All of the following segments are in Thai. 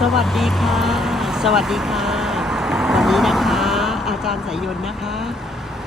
สวัสดีค่ะ สวัสดีค่ะ วันนี้นะคะ อาจารย์สายยนต์นะคะ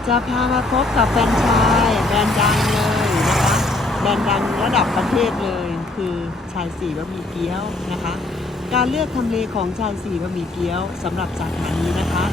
จะพามาพบกับแฟนชายแบรนด์ดังเลยนะคะแบรนด์ดังระดับประเทศเลย คือชายสี่บะหมี่เกี๊ยวนะคะ การเลือกทำเลของชายสี่บะหมี่เกี๊ยวสำหรับสาขานี้นะคะ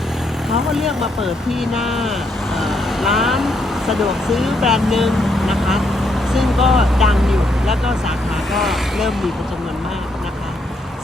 เขาก็เลือกมาเปิดที่หน้าร้านสะดวกซื้อแบรนด์หนึ่งนะคะ ซึ่งก็ดังอยู่แล้วก็สาขาก็เริ่มมีเป็นจำนวนมากนะ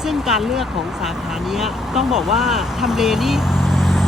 ซึ่งการเลือกของสาขานี้ต้องบอกว่าทำเลนี่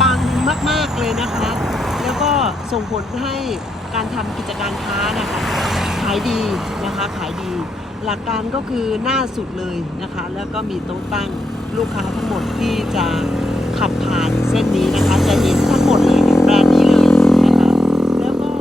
ปังมาก ๆ เลยนะคะ แล้วก็ส่งผลให้การทำกิจการค้านะคะขายดีนะคะขายดี หลักการก็คือหน้าสุดเลยนะคะ แล้วก็มีโต๊ะตั้งลูกค้าทั้งหมดที่จะขับผ่านเส้นนี้นะคะ จะเห็นทั้งหมดเลยแบรนด์นี้เลยนะคะแล้วก็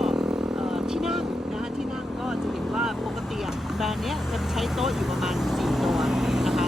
ที่นั่งนะคะที่นั่งก็จะเห็นว่าปกติแบรนด์นี้จะใช้โต๊ะอยู่ประมาณ 4 ตัวนะคะ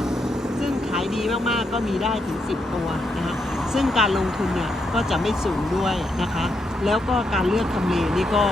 ซึ่งขายดี มากๆ ก็มีได้ถึง 10 ตัวนะคะซึ่งการลงทุนเนี่ยก็จะไม่สูงด้วยนะคะ แล้วก็การเลือกทำเลนี่ก็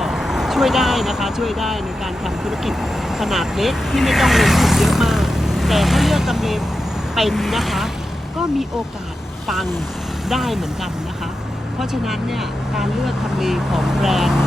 ช่วยได้นะคะช่วยได้ในการทำธุรกิจขนาดเล็กที่ไม่ต้องลงทุนเยอะมาก แต่ถ้าเลือกทำเลเป็นนะคะ ก็มีโอกาสปังได้เหมือนกันนะคะ เพราะฉะนั้นเนี่ยการเลือกทำเลของแบรนด์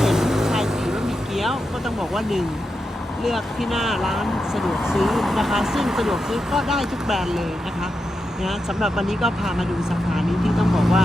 เป็นชายสีว่ามีเกี๊ยวก็ต้องบอกว่าหนึ่ง เลือกที่หน้าร้านสะดวกซื้อนะคะ ซึ่งสะดวกซื้อก็ได้ทุกแบรนด์เลยนะคะนะสำหรับวันนี้ก็พามาดูสาขานีที่ต้องบอกว่า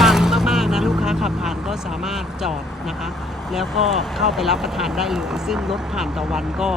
ปังมากๆนะลูกค้าขับผ่านก็สามารถจอดนะคะ แล้วก็เข้าไปรับประทานได้เลย ซึ่งรถผ่านต่อวันก็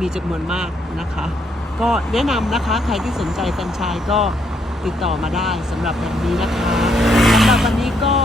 มีจำนวนมากนะคะ ก็แนะนำนะคะใครที่สนใจแฟรนไชส์ก็ติดต่อมาได้สำหรับแบบนี้นะคะสำหรับวันนี้ก็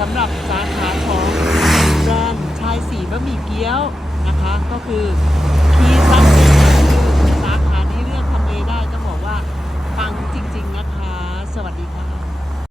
สำหรับสาขาของแบรนด์ชายสีบะหมี่เกี๊ยวนะคะ ก็คือ